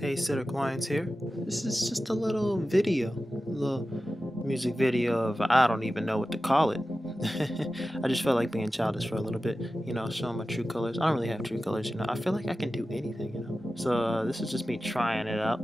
Hey, Cedric Lyons here. This is just a little video, a little music video of I don't even know what to call it. I just felt like being childish for a little bit, you know, showing my true colors. I don't really have true colors, you know. I feel like I can do anything, you know. So uh, this is just me trying it out,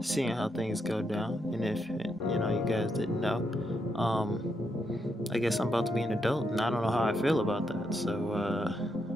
seeing how things go down, and if you know you guys didn't know, um, I guess I'm about to be an adult, and I don't know how I feel about that. So. Uh,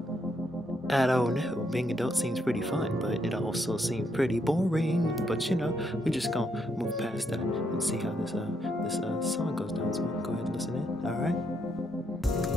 I don't know. Being adult seems pretty fun, but it also seems pretty boring. But you know, we're just gonna move past that and see how this uh this uh song goes down. So go ahead and listen in. All right.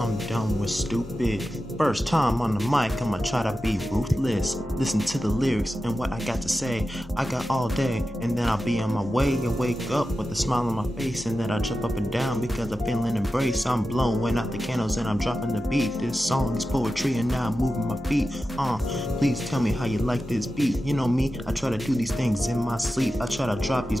I'm done with stupid. First time on the mic, I'ma try to be ruthless. Listen to the lyrics and what I got to say. I got all day, and then I'll be on my way and wake up with a smile on my face, and then I jump up and down because I'm feeling embraced. I'm blowing out the candles and I'm dropping the beat. This song's poetry, and now I'm moving my feet. Uh, please tell me how you like this beat. You know me, I try to do these things in my sleep. I try to drop these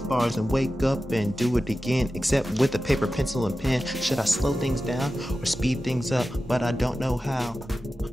bars and wake up and do it again, except with a paper, pencil, and pen. Should I slow things down or speed things? Things up, but I don't know how.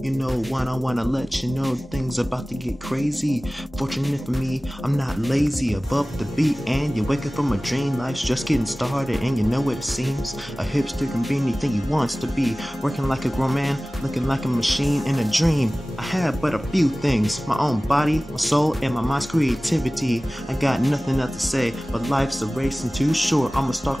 You know what, I wanna let you know things about to get crazy. Fortunate for me, I'm not lazy above the beat, and you're waking from a dream. Life's just getting started, and you know it seems. A hipster can be anything he wants to be. Working like a grown man, looking like a machine in a dream. I have but a few things my own body, my soul, and my mind's creativity. I got nothing else to say, but life's a race and too short. I'ma start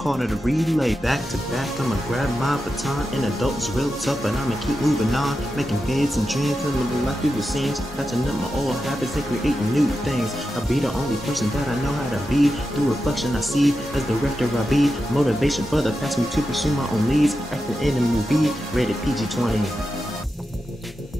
calling it a relay. Back to back, I'ma grab my baton. An adult's real tough, but I'ma keep moving on. Making kids and dreams and living life through the seams. Patching up my old habits and creating new things. I'll be the only person that I know how to be. Through reflection I see, as director I be. Motivation further past me to pursue my own leads. Acting in a movie, rated PG-20.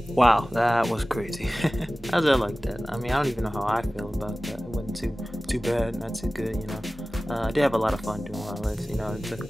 Wow, that was crazy. I just like that. I mean, I don't even know how I feel about that. It wasn't too too bad, not too good, you know. Uh, I did have a lot of fun doing all this, you know. It took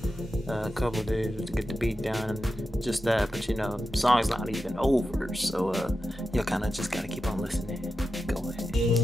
uh, a couple days to get the beat down and just that, but you know, song's not even over, so uh, you kind of just gotta keep on listening.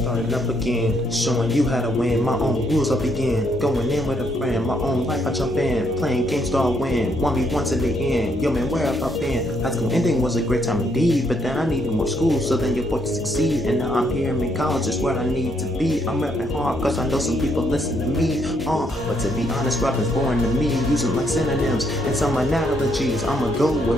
Starting up again, showing you how to win. My own rules I begin. Going in with a friend, my own life I jump in. Playing games star win. 1v1 to the end. Yo man, where have I been? High school ending was a great time indeed, but then I needed more school, so then you're boy to succeed. And now I'm here in college, is where I need to be. I'm rapping hard, cause I know some people listen to me. Uh, but to be honest, rap is boring to me. Using like synonyms and some analogies. I'ma go a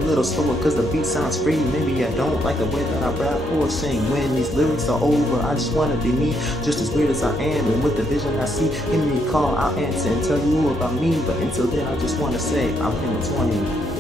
little slower, cause the beat sounds free. Maybe I don't like the way that I rap or sing. When these lyrics are over, I just wanna be me, just as weird as I am. And with the vision I see, give me a call, I'll answer and tell you about me. But until then, I just wanna say I'm him 20.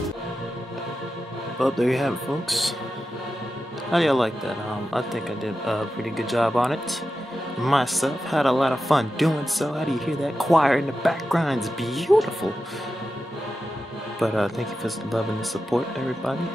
Well, there you have it, folks. How do y'all like that? Um, I think I did a pretty good job on it. Myself had a lot of fun doing so. How do you hear that choir in the background? It's beautiful. But uh, thank you for loving the support, everybody.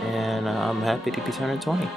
And uh, I'm happy to be turning 20.